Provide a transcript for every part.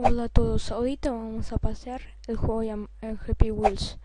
Hola a todos, ahorita vamos a pasar el juego llam- el Happy Wheels.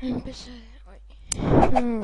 Empecé. ay. Mm,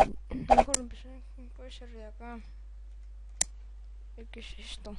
Mejor empezar. Puede ser de acá. ¿Qué es esto?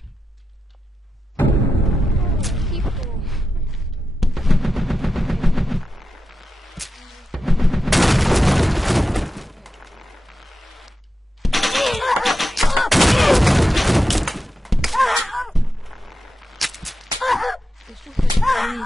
Te sufres por mí.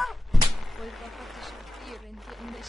Pues bajarte sentir, ¿entiendes?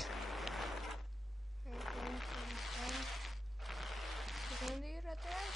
¿Dónde ir atrás?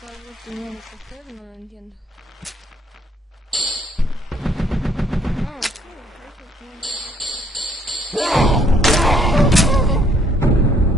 Que algo tenía que coger, no lo entiendo. Ah, sí, eso tenía que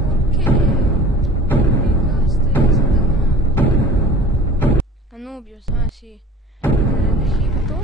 ¿Por qué? dejaste esta? Anubios, ah, sí. En Egipto,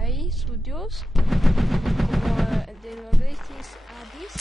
ahí su dios, como eh, de los reyes Adis,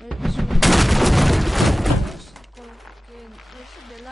eh, su dios, como que es de la...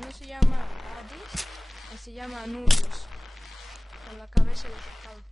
No se llama Adis, eh, se llama Anubios, con la cabeza de chacal.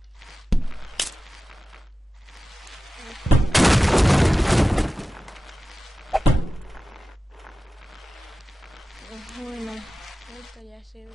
Bueno, ahorita ya se ve.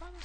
Vamos.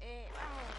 Eh, vamos.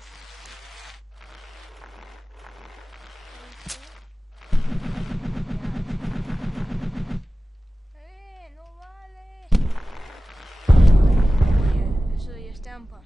¡Eh! ¡No vale! Oye, eso ya es trampa.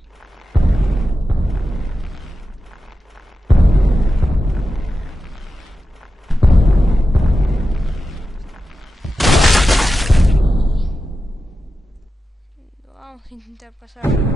Vamos a intentar pasar por un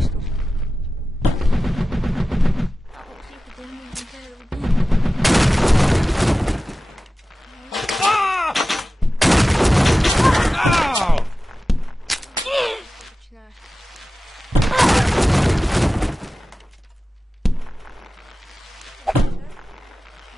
esto. Ah, oh, sí, que tengo que intentar el Ow! Cocinar.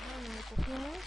Bueno, lo cogimos.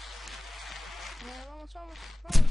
Ya, vamos, vamos, vamos.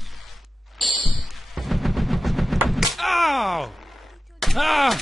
Ow! Ah!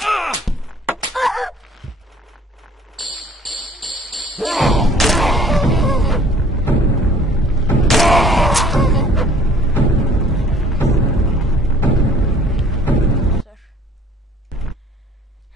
Ah! pasar.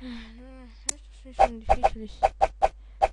Mm, Estos sí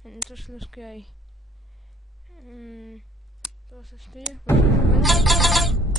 Entonces los que hay. Mm, Todos estos.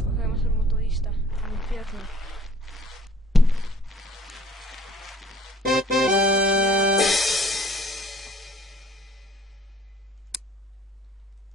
Cogemos el motorista.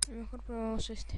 Mejor probamos este.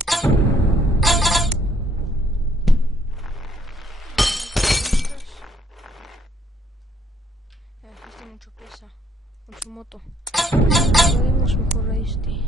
Eh, Este mucho pesa con su moto. Podemos mejor este.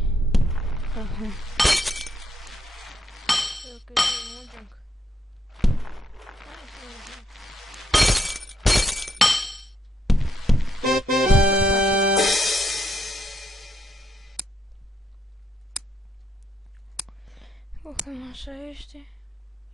Cogemos a este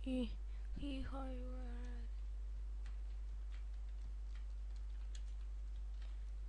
y... De madre.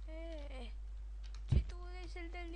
Eh, si tú eres el del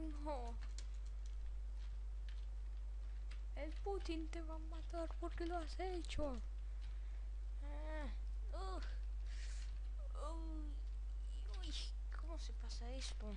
infierno. El Putin te va a matar porque lo has hecho. Ah, uy, ¿Cómo se pasa esto?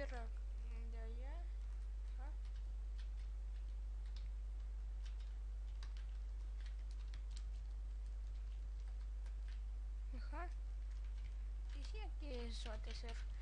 дыра. Да я. А? Ага. И всякие соты, сэр.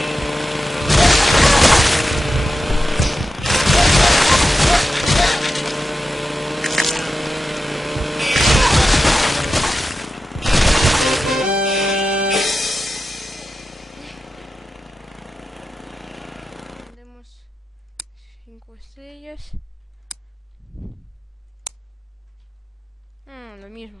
Mismo.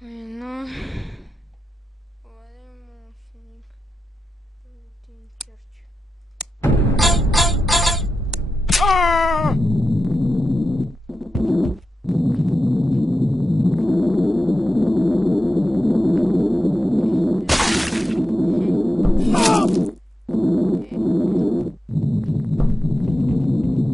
Bueno.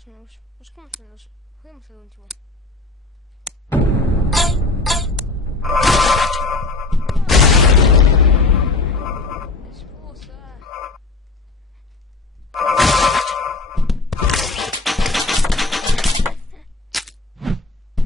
Al menos me gusta. Buscamos en los. Juguemos el último.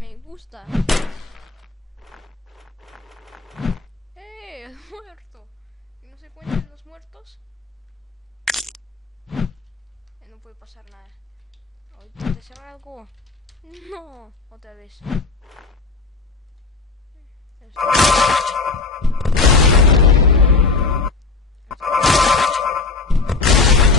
Me gusta. ¡Eh! ¡El muerto! ¿Que no se cuentan los muertos? No puede pasar nada. Cerra algo. No, otra vez. Esto.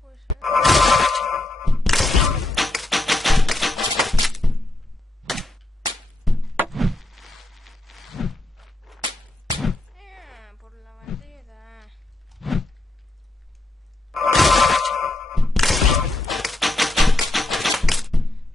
Pues, eh, por la bandera.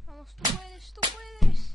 Vamos, tú puedes, tú puedes.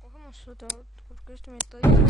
Cogemos otro, porque este me está diciendo.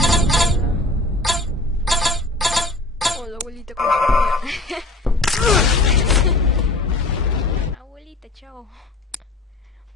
La abuelita Abuelita, chao.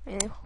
Me dejó.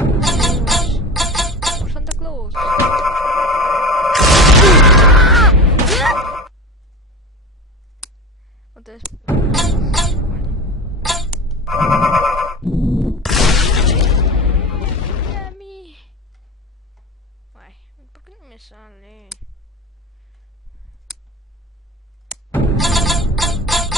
Por Santa Claus.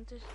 Antes de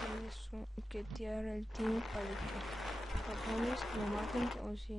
tienes un- que tirar el team para que japones lo maten o si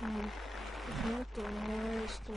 mm, no tú no eres tú.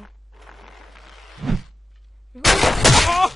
Ah!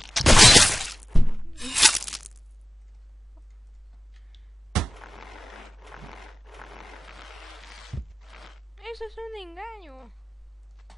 Eso es un engaño.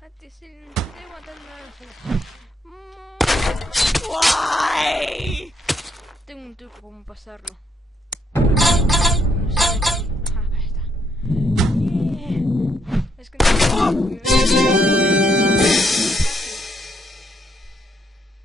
Antes? Tengo un truco como pasarlo.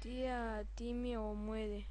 Tía, Timmy o muere.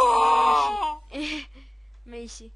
Oh! Messi.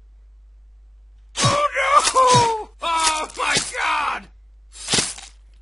Oh no! Oh my god!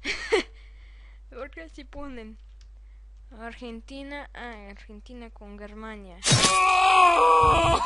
¿Por qué así ponen? Argentina, ah, Argentina con Germania. Oh!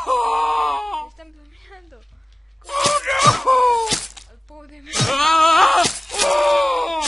Están bromeando. Oh no! Al pobre Ah! Oh!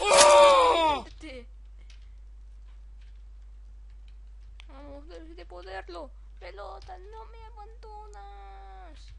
Oh! Messi. Vamos, debes de poderlo. Pelota, no me abandonas.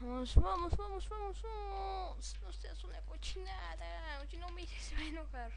Vamos, vamos, vamos, vamos, vamos. No seas una cochinada. Si no me se va a enojar.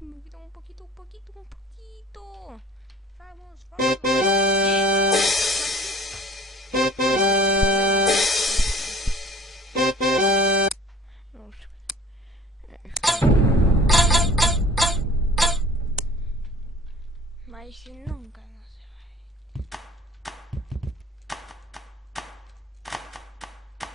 Un poquito, un poquito, un poquito, un poquito. Vamos, vamos.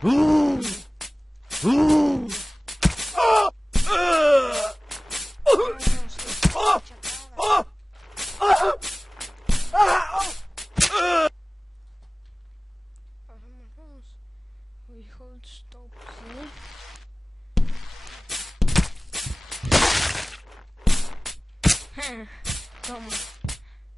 Vamos.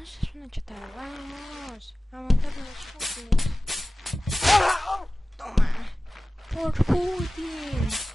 No seas una chatarra. Vamos. A matar los Putin. Toma. Por Putin.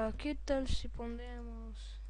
Ah, ¿Qué tal si ponemos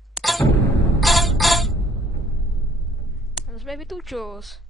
a los bebituchos?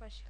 Fácil.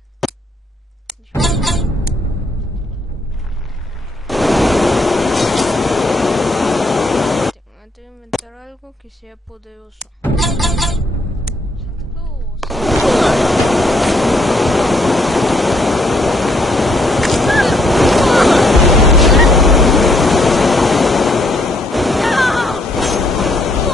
Tengo que inventar algo que sea poderoso.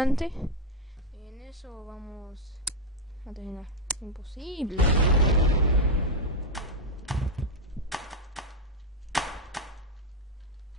En eso vamos a terminar. Imposible.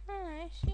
Ah, sí.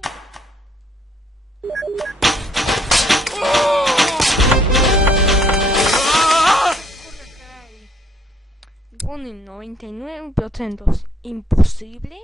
Pone 99% imposible.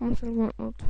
Vamos a otro.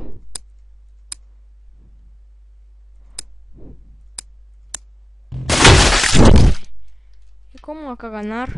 Cómo acá ganar?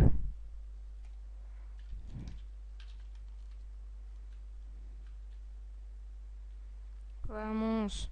Vamos.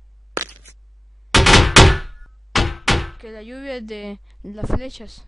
Que la lluvia de las flechas.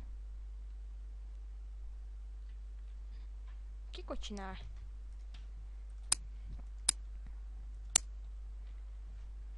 ¿Qué cochinada?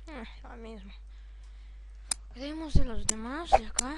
Ah, lo mismo. Cuidemos de los demás de acá.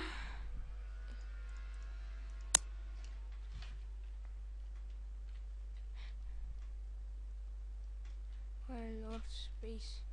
Space.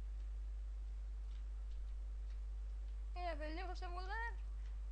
¡Eh, aprendemos a volar!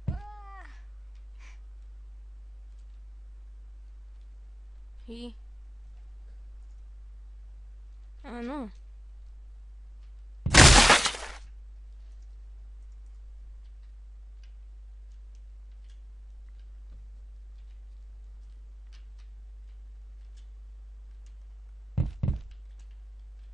¡Ah! Y... Ah, no.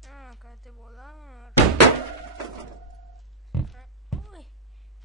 Ah, acá de volar. Ah, Uy,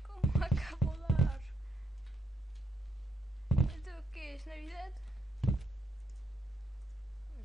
¿cómo acá volar? ¿Esto qué es Navidad?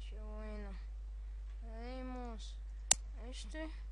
Qué bueno. Haremos este.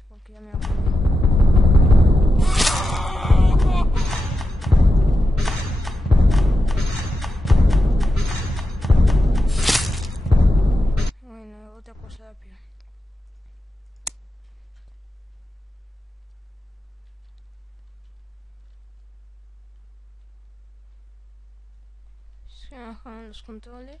Bajan los controles.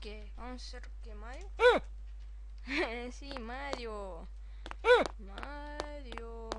Que vamos a hacer que Mario. sí, Mario. Mario.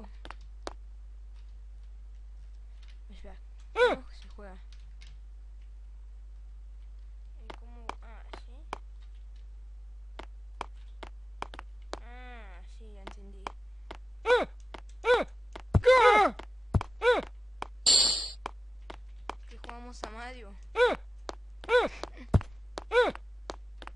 Espera, ¿cómo se juega? ¿Y cómo? Ah, sí. Ah, sí, ya entendí. Que jugamos a Mario.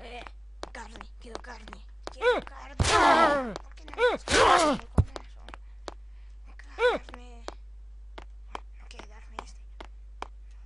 Eh, carne, quiero carne. Quiero carne. ¿Por qué no me gusta con eso? Carne. No quiere darme este.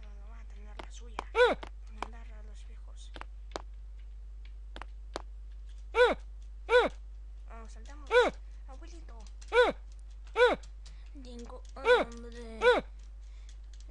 No, no va a tener la suya. Mandar a los viejos. Vamos, saltamos. Abuelito. Tengo hambre.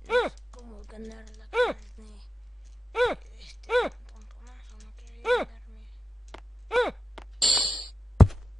No sé cómo ganar la carne. Este tontonazo no quiere darme.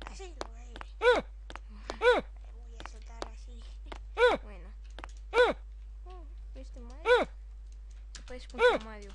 Así lo haré. Me voy a saltar así. Bueno. Oh, ¿Viste Mario? Contra Mario.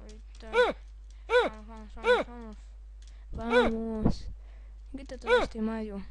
Ahorita. Vamos, vamos, vamos, vamos. Quítate todo este Mario.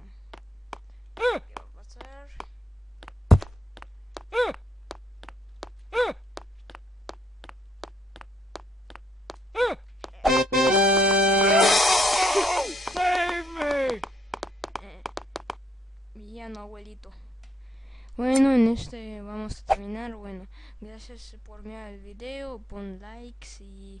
Gracias por mirar el video. Pon likes y.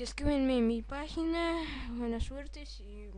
Escríbenme en mi página. Buena suerte. Si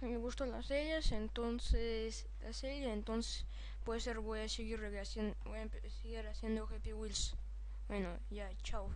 me gustan las series, entonces. La serie, entonces. Puede ser, voy a seguir, voy a seguir haciendo Happy Wheels. Bueno, ya, chao.